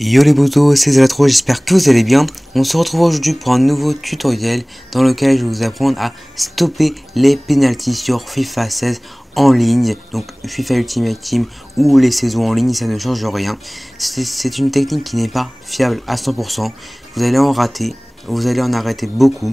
Yo les botos, c'est Zelatro, j'espère que vous allez bien. On se retrouve aujourd'hui pour un nouveau tutoriel dans lequel je vais vous apprendre à stopper les penalties sur FIFA 16 en ligne. Donc FIFA Ultimate Team ou les saisons en ligne, ça ne change rien. C'est une technique qui n'est pas fiable à 100%. Vous allez en rater, vous allez en arrêter beaucoup.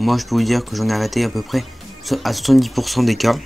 Moi je peux vous dire que j'en ai arrêté à peu près à 70% des cas.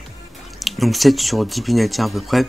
Donc 7 sur 10 penalties à peu près.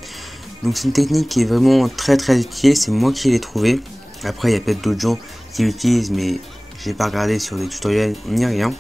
Donc c'est une technique qui est vraiment très très utile, c'est moi qui l'ai trouvé. Après il y a peut-être d'autres gens qui l'utilisent mais j'ai pas regardé sur des tutoriels ni rien.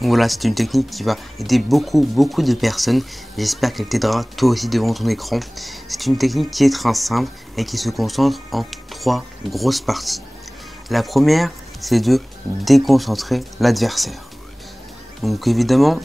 Donc voilà, c'est une technique qui va aider beaucoup beaucoup de personnes. J'espère qu'elle t'aidera toi aussi devant ton écran. C'est une technique qui est très simple et qui se concentre en trois grosses parties. La première, c'est de déconcentrer l'adversaire. Donc évidemment,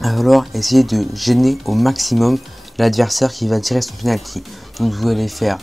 il va falloir essayer de gêner au maximum l'adversaire qui va tirer son penalty. Donc vous allez faire,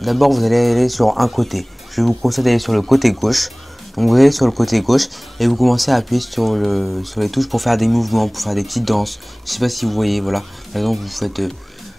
d'abord vous allez aller sur un côté. Je vous conseille d'aller sur le côté gauche. Donc vous allez sur le côté gauche et vous commencez à appuyer sur, le, sur les touches pour faire des mouvements, pour faire des petites danses. Je sais pas si vous voyez, voilà. Par exemple, vous faites,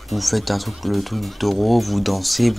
vous faites un truc, le truc du taureau, vous dansez,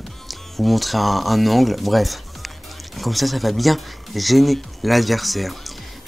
vous montrez un, angle, bref. Comme ça, ça va bien gêner l'adversaire.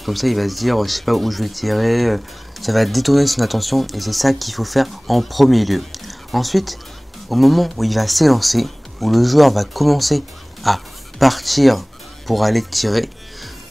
Comme ça, il va se dire, je sais pas où je vais tirer, ça va détourner son attention et c'est ça qu'il faut faire en premier lieu. Ensuite, au moment où il va s'élancer, où le joueur va commencer à partir pour aller tirer,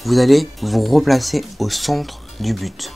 vous allez vous replacer au centre du but.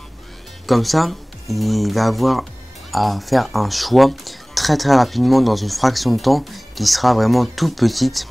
Comme ça, il va avoir à faire un choix très très rapidement dans une fraction de temps qui sera vraiment toute petite.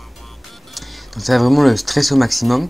Donc ça va vraiment le stress au maximum.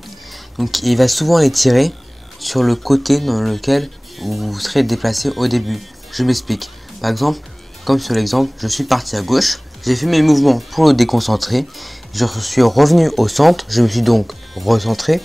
Donc il va souvent les tirer sur le côté dans lequel vous serez déplacé au début. Je m'explique. Par exemple, comme sur l'exemple, je suis parti à gauche, j'ai fait mes mouvements pour le déconcentrer, je suis revenu au centre, je me suis donc recentré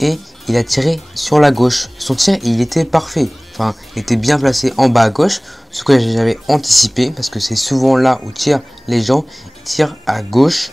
et il a tiré sur la gauche. Son tir, il était parfait. Enfin, il était bien placé en bas à gauche, ce que j'avais anticipé parce que c'est souvent là où tirent les gens, ils tirent à gauche,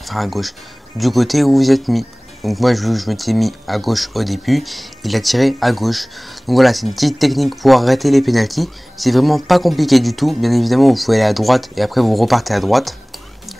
enfin à gauche, du côté où vous êtes mis. Donc moi je, je m'étais mis à gauche au début, il a tiré à gauche. Donc voilà, c'est une petite technique pour arrêter les pénalties. C'est vraiment pas compliqué du tout. Bien évidemment, vous pouvez aller à droite et après vous repartez à droite.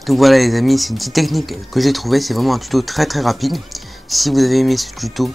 Donc voilà les amis, c'est une petite technique que j'ai trouvé. C'est vraiment un tuto très très rapide. Si vous avez aimé ce tuto,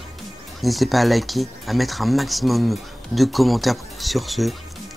n'hésitez pas à liker, à mettre un maximum de commentaires sur ce.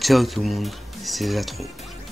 Ciao tout le monde, c'est la trop.